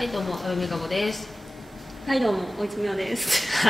はいどうもあゆみかごです。はいどうもおいつみおです。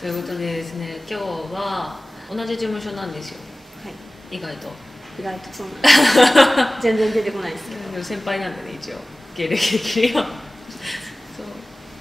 ということでですね今日は同じ事務所なんですよ。はい。意外と。意外とそんな 全然出てこないですけどでも先輩なんでね一応。芸歴的には。そう。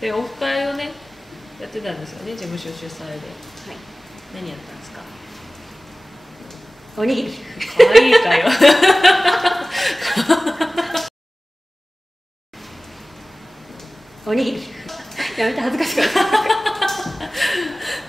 でオフ会をねやってたんですよね事務所主催で。はい。何やったんですか？おにぎり可愛いかよおにぎりやめて恥ずかしく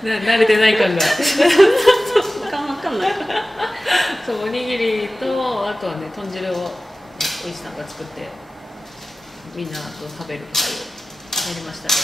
な慣れてない感が。わかんわかんない。そうおにぎりとあとはね豚汁をおいしさんが作ってみんなと食べる会をやりましたね。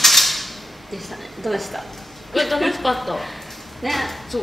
でしたね。どうでした？これ楽しかった。ね。そう。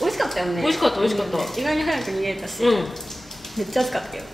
美味しかったよね。美味しかった美味しかった。うん。意外に早く逃げたし、うん。めっちゃ暑かったけどね、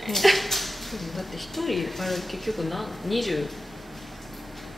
だって一人あれ結局何20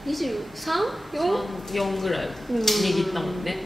23?4? 4ぐらい。うん。握ったもんね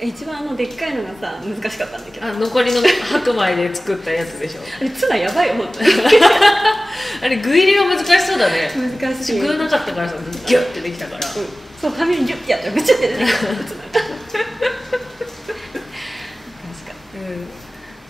え一番あのでっかいのがさ難しかったんだけど。あ残りの白米で作ったやつでしょ。あれツナやばいよ本当に。あれ具入りが難しそうだね。難しい。私具なかったからさギュッてできたから。うん。そう紙にギュッてやったらぐちゃって出てくる。ツナが難しかったうん。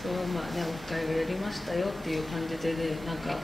そうまあねオフ会をやりましたよっていう感じでねなんか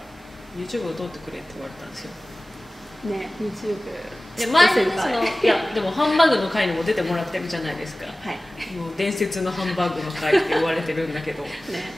YouTube を撮ってくれって言われたんですよね YouTube で前そのいやでもハンバーグの会にも出てもらってるじゃないですか。はい。もう伝説のハンバーグの会って言われてるんだけど。ね。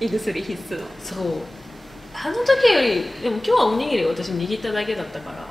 胃薬必須の。そう。あの時よりでも今日はおにぎりを私握っただけだったから。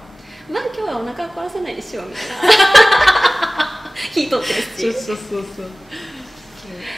まあ今日はお腹壊さないでしょうみたいな。火取ってるし。そうそうそうそう。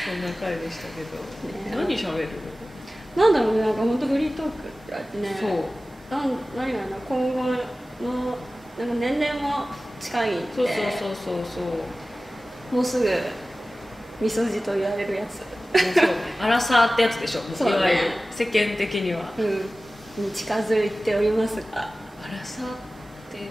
そんな回でしたけど、ね。何喋る？なんだろうねなんか本当フリートークってあってね。そうなん何がな今後のなんか年齢も近いんで。そうそうそうそう。そうもうすぐみそじと言われるやつ。そう。アラサーってやつでしょ？もうそうね。いわゆる世間的には。うん。に近づいておりますが。アラサーって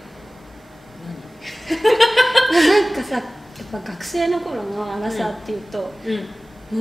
なんかさやっぱ学生の頃のアラサーっていうと、何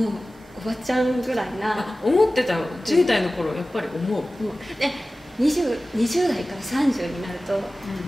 うん。もうおばちゃんぐらいな。あ思ってたよ。10代の頃やっぱり思う。もうで 20, 20代から30になると、も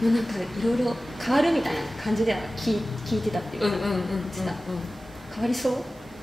うなんかいろいろ変わるみたいな感じでは聞い聞いてたっていうか、うんうん変わりそう？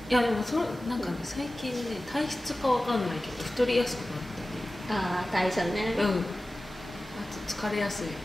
いやでもそれなんかね最近ね体質かわかんないけど太りやすくなったああ代謝ね、りうん。あと疲れやすい。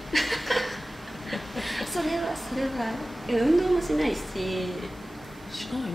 それはそれはいや運動もしないし。しないの？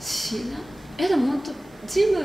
しない？えでも本当ジム行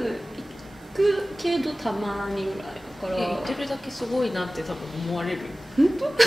くけどたまにぐらい。だから。言ってるだけすごいなって多分思われる。よ本当？言っ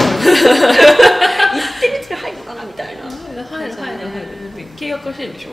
てるうちに入るのかなみたいな。はいはいはいはい。契約はしてるんでしょ？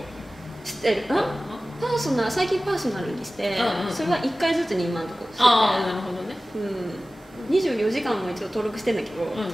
知ってる？あパーソナル最近パーソナルにして、うんうんそれは1回ずつに今のところしてて。ああなるほどね。うん、24時間も一応登録してんだけど、うん。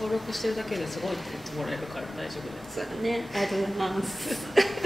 登録してるだけですごいって言ってもらえるから大丈夫です。そうだね。ありがとうございます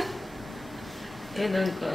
えなんか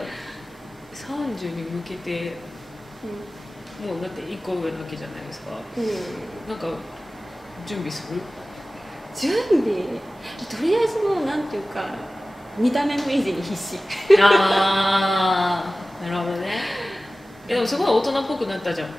30に向けてもうだって1個上なわけじゃないですか。うん、うん、なんか準備する？準備？とりあえずもうなんていうか見た目の維持に必死。ああなるほどね。えでもすごい大人っぽくなったじゃん。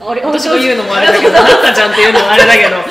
あれ私が言うのもあれだけどなったじゃんっていうのもあれだけど。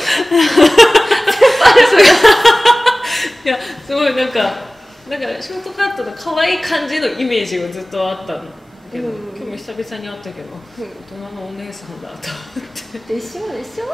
いやすごいなんかなんかショートカットの可愛い感じのイメージがずっとあったんだけど、うん。今日も久々に会ったけどうん。大人のお姉さんだと思って。でしょでしょ？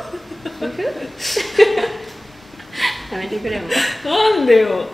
やめてくれもなんでよ？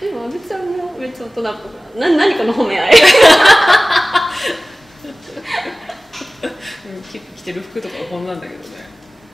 でも阿部ちゃんもめっちゃ大人っぽくなな何この褒め合い？うんき着てる服とかはこんなんだけどね。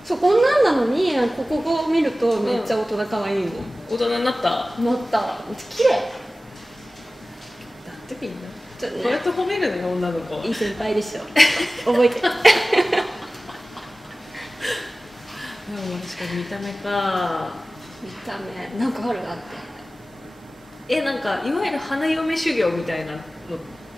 そうこんなんなのにここを見るとめっちゃ大人可愛いもん、大人になった？だなった。綺麗。ってみんなちょっとこうやっねて褒めるのよ女の子。いい先輩でしょ。覚えてる。でも確かに見た目か。見た目。なんかある？なってえなんかいわゆる花嫁修行みたいなの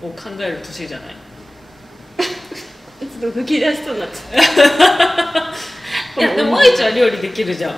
を考える年じゃない？ちょっと吹き出しそうになっちゃった。いやでも愛ちゃん料理できるじゃん。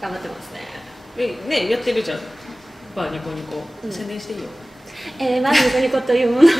頑張ってますね。えねやってるじゃん。バーニコニコ、うん。宣伝していいよえー、まあニコニコというものは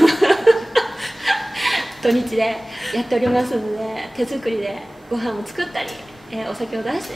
土日でやっておりますので手作りでご飯を作ったり、えーお酒を出して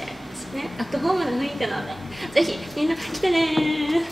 ねアットホームな雰囲気なのでぜひみんな来てね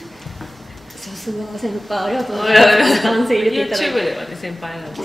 さすが先輩ありがとうございます。男性入れていただい YouTube てではね先輩なんです。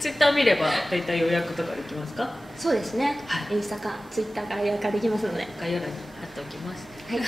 ツイッター見れば大体予約とかできますか？そうですね、はい。インスタかツイッターから予約ができますので。概要欄に貼っておきます。はい。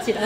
こちらを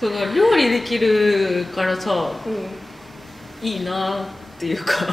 その料理できるからさうん。いいなっていうか。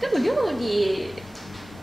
でも料理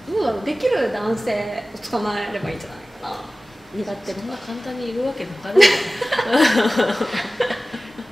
どうだろうできる男性を捕まえればいいんじゃないかな。苦手そんな簡単にいるわけなかろう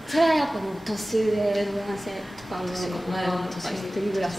それはやっぱもう年上の男性とかの年前のとか一人暮らし。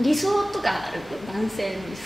理想とかある？男性の理想。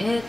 え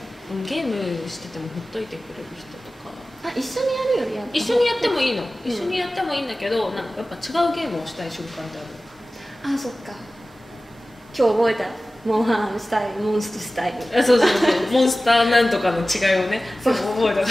ゲームしててもほっといてくれる人とかあ一緒にやるよりやった一緒にやってもいいの、ん。一緒にやってもいいんだけどなんかやっぱ違うゲームをしたい瞬間ってあるあそっか。今日覚えた。モンハンしたいモンストしたい。あそうそうそう。モンスターなんとかの違いをねそう。覚えたから。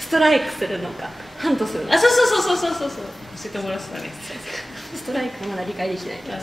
ストライクするのか。ハントするのか。あそうそうそうそうそうそうそう。教えてもらってたね。ストライクはまだ理解できないけどあ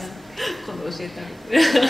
今度教えてあげる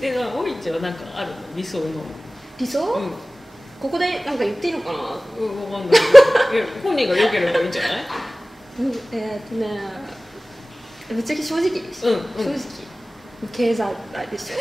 でなおみちはなんかあるの？理想の。理想、うんここでなんか言っていいのかな？うんわかんない。本人が良ければいいんじゃない？うんえーっとねぶっちゃけ正直です、うんうん。正直。経済でしょ。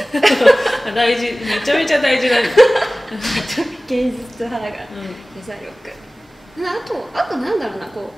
あ 大事めちゃめちゃ大事だね 芸術派がう経済力。なあとあとなんだろうなこう好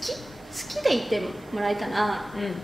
き？好きでいてもらえたらんうん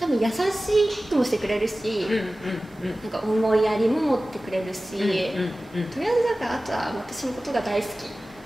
多分優しくもしてくれるし、うんうんうん。なんか思いやりも持ってくれるし、うんうんうん。とりあえずだからあとは私のことが大好き。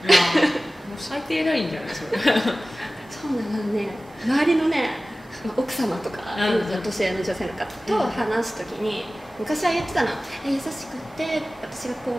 まあもう最低ラインじゃないそれ。そうなのね。周りのねまあ奥様とか、うん。うん女性の女性の方と話す時に、昔は言ってたのえ優しくって私がこう、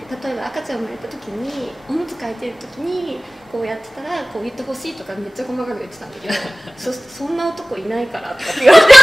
ね、例えば赤ちゃん生まれた時におむつ替えてる時にこうやってたらこう言ってほしいとかめっちゃ細かく言ってたんだけど そしてそんな男いないからとかって言われて。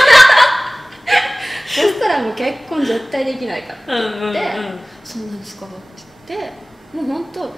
そしたらもう結婚絶対できないからって言って、そうなんですか？って言ってもう本当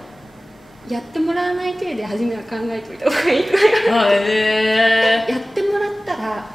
やってもらわない程度初めは考えておいた方がいいとか言われてやってもらったら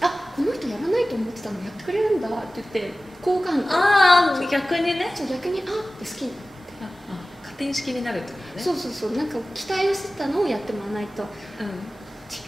あこの人やらないと思ってたのやってくれるんだって言って好感度。ああ逆にね。そう逆にあって好きになっああ加点式になるってことて、ね。そうそうそう。なんか期待をしてたのをやってもらわないと。うん。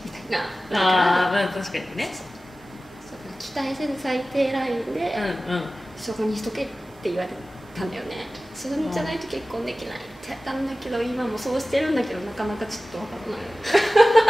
みたいな。だああまあ確かにね。そう。期待せる最低ラインで、うんうん。そこにしとけって言われたんだよね。それじゃないと結婚できないってやったんだけど今もそうしてるんだけどなかなかちょっとわからない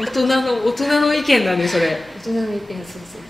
大人の大人の意見だねそれ、は大人の意見そうそうそう。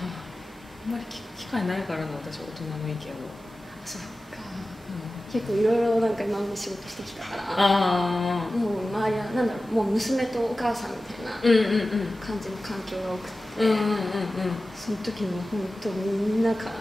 あ、あんまり機会ないからな私大人の意見を、そうか結構いろいろなんか今まで仕事してきたからああもう周りはなんだろうもう娘とお母さんみたいなうんうんうん。感じの環境が多くて、うんうんうんうん。その時も本当みんなから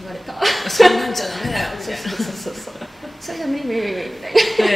言われた。そんなんじゃダメだよみたいな。そうそうそうそう。それじゃ無理無理無理みたいな。へ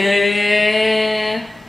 え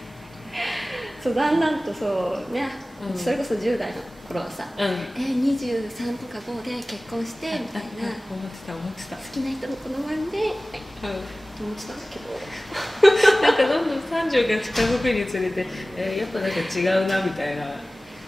そうだんだんとそうね、うん。それこそ10代の頃はさうん。えー、23とか5で結婚してみたいな。思ってた思ってた。好きな人の子供産んでみたいな思ってたんだけど。なんかどんどん30が近づくにつれて、えーやっぱなんか違うなみたいな。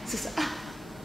そうそう。あ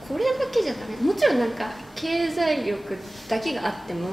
これだけじゃダメ。もちろんなんか経済力だけがあっても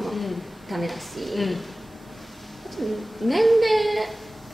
ダメだし、うん。年齢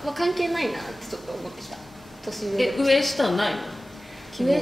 は関係ないなってちょっと思ってきた年上え上下ないの？上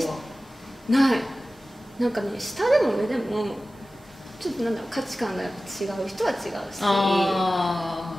ない。なんかね下でも上でもちょっとなんだろう価値観がやっぱ違う人は違うし。あ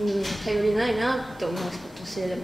うん、頼りないなって思う人年上でも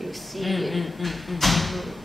いるし、あうんうんうんうん。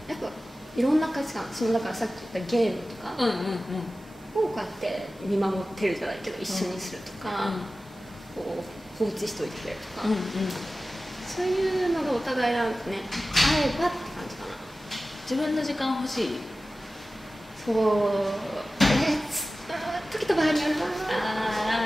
やっぱいろんな価値観そのだからさっき言ったゲームとか。うんうんうん。うんをこうやって見守ってるじゃないけど一緒にするとか、こう放置しといてくれるとか、うんうんそういうのがお互いなんかね。会えばって感じかな。自分の時間欲しい？そう。えー時と場合によるなあ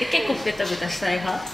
え結構ベタベタしたい派？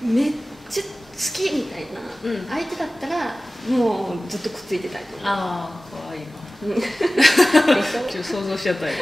めっちゃ好きみたいな、うん。相手だったらもうずっとくっついてたいと思う。ああ怖いなうんでしちょ想像しちゃったよ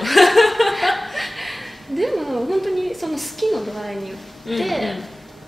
ょでも本当にその好きの度合いによって、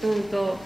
うんと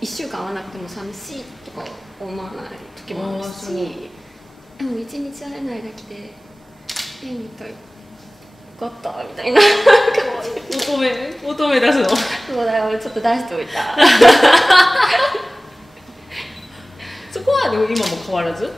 1週間会わなくても寂しいとか思わない時もあるしでも1日会えないだけでえみたいよかったみたいな。乙女乙女出すのそうだよちょっと出しておいたそこはでも今も変わらず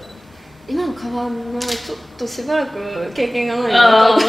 今も変わんないちょっとしばらく経験がないなまあまあ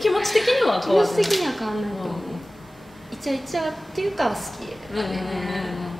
気持ち的には気変わらない持ち的には変わんないと思う、イチャイチャっていうかは好きうんうんうんうん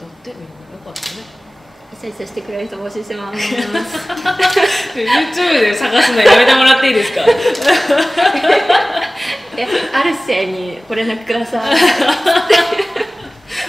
だってみんなよかったね。イチャイチャしてくれる人募集してます。YouTube で探すのやめてもらっていいですか？えアルセイにご連絡ください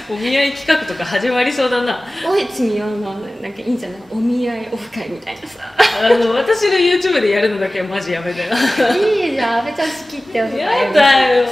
お見合い企画とか始まりそうだな。おいちみよのなんかいいんじゃない？お見合いオフ会みたいなさ。あの私の YouTube でやるのだけはマジやめてないいじゃん阿部ちゃん好きってやだよ。い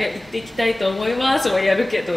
や行っていきたいと思いますはやるけど、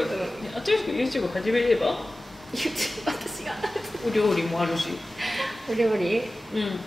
あとしく YouTube 始めれば？YouTube 私が。お料理もあるし。お料理？うん。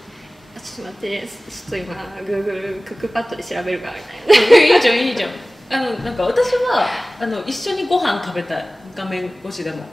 あちょっと待ってちょっと今 Google クックパッドで調べるからみたいな。いいじゃんいいじゃんあのなんか私はあの一緒にご飯食べたい。画面越しでも。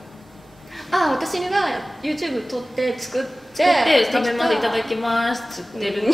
あ私が YouTube 撮って作って食べますいただきますっつってる。うん。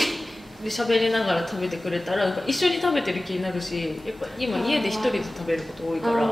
で喋りながら食べてくれたら一緒に食べてる気になるしやっぱ今家で一人で食べること多いからだか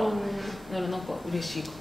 らなんか嬉しいかも。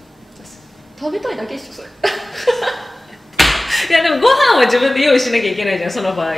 食べたいだけでしょそれ。いやでもご飯は自分で用意しなきゃいけないじゃんその場合。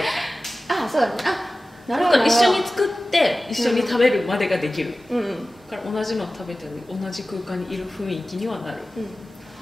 あそうだね。あだほど。から一緒に作って一緒に食べるまでができる、うん。うんだから同じの食べてる同じ空間にいる雰囲気にはなる。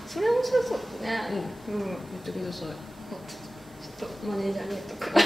それ面白そうだね。うん。うん、言ってください。ちょっとマネージャーにとか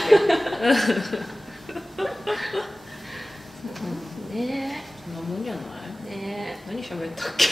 ね。そんなもんじゃない？えね。何喋ったっけ？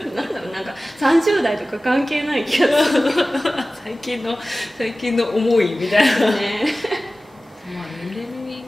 え なんだろうなんか30代とか関係ない気がする。最近の最近の思いみたいな。ねまあ年齢に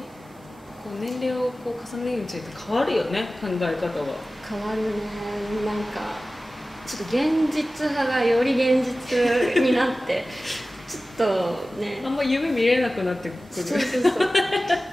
こう年齢をこう重ねるについて変わるよね考え方は。変わるね。なんかちょっと現実派がより現実になって ちょっとね。あんま夢見れなくなってくそうるそうそう。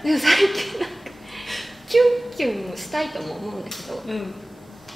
でも最近なんかキュンキュンしたいとも思うんだけどうん。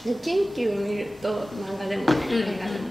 でキュンキュンを見ると漫画でもねうん映画でも、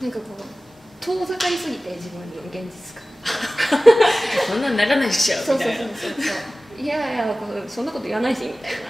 なんかこう遠ざかりすぎて自分の現実感。そんなんならないっしょそうそうみたいなそうそうそういやいやそんなこと言わないしみたいな。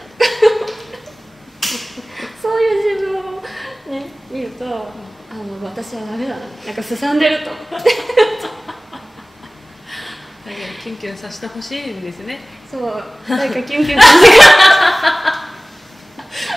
そういう自分をね見ると、あの私はダメだななんかすさんでると。キュンキュンさせてほしいんですね。そう。誰かキュンキュンさ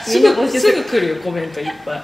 せてすぐすぐ来るよコメントいっぱい。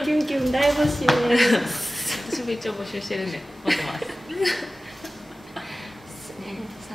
キュンキュン大募集 私も一応募集してるんで待ってます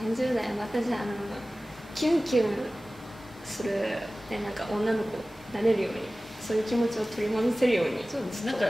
30代またじゃああのキュンキュンする、ね、なんか女の子になれるようにそういう気持ちを取り戻せるようにそうです。なんか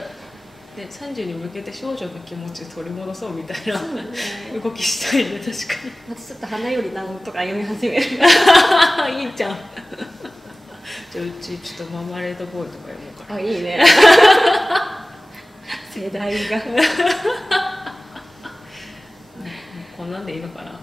で30に向けて少女の気持ち取り戻そうみたいなね。動きしたいね確かまたちょっと花よりなんとか読み始める。に いいじゃん。じゃあうちちょっとママレードボーイとか読もうかな。あいいね。世代が。こんなんでいいのかな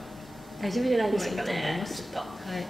大丈夫じゃないでしょうか。ね。ますきっと。ははい。い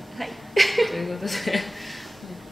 ということで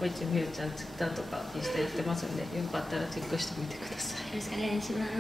おいちみゆちゃんツイッターとかインスタやってますんでよかったらチェックしてみてください。よろしくお願いします。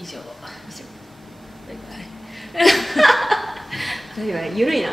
以上。以上。バイバイ。バイバイ。ゆるいな